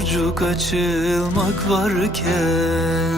Tomurcuk açılmak varken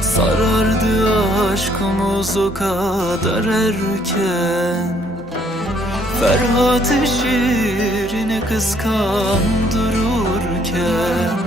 Sarardı aşkımız o kadar erken. Ferhat şiirini kıskandırırken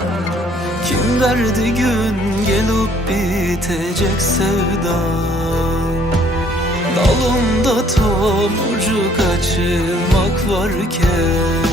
Kim derdi gün gelip bitecek sevdan? Dalımda tomurcuk açılmak varken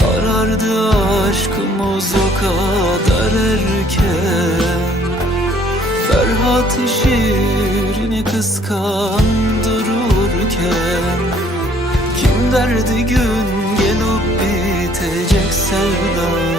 Sarardı aşkımız o kadar erken. Ferhat şiirini kıskandırırken Kim derdi gün gelip bitecek sevdan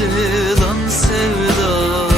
yazılan sevda.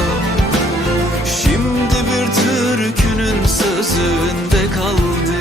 Şimdi bir türkünün sözünde kaldı.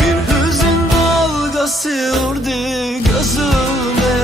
Bir hüzün dalgası vurdu gözüme.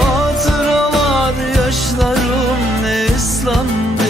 Hatıralar yaşlarım ıslandı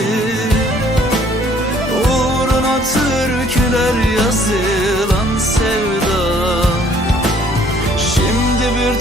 Uğruna türküler yazılan sevda.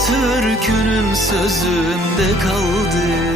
Türkünün sözünde kaldı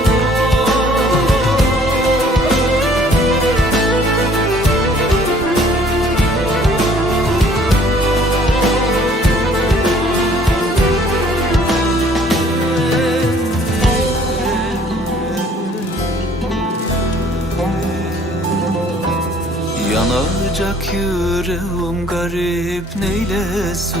Yanacak yüreğim garip neylesin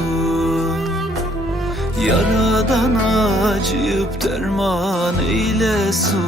Yaradan acıyıp derman eylesin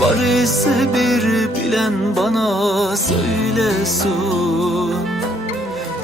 Var ise bir bilen bana söylesin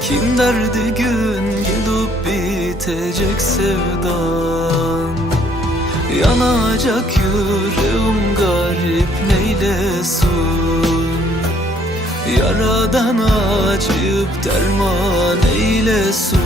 Kim derdi gün gelip bitecek sevdan? Yanacak yüreğim garip neylesin Yaradan acıyıp derman eylesin.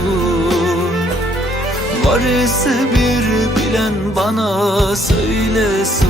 Var ise bir bilen bana söylesin.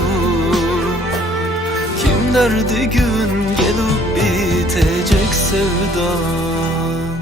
Kim derdi gün gelip bitecek sevdan?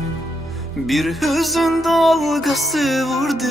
Bir hüzün dalgası vurdu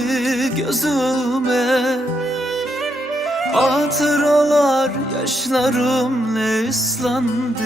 gözüme. Hatıralar yaşlarımla ıslandı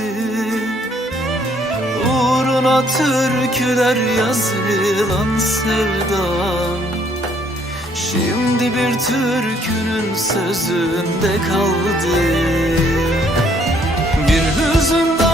Uğruna türküler yazılan sevdam. Şimdi bir türkünün sözünde kaldı. Bir hüzün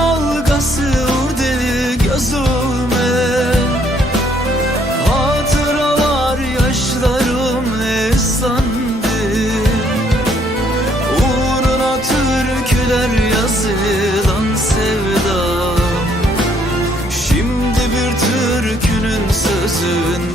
sevdam Şimdi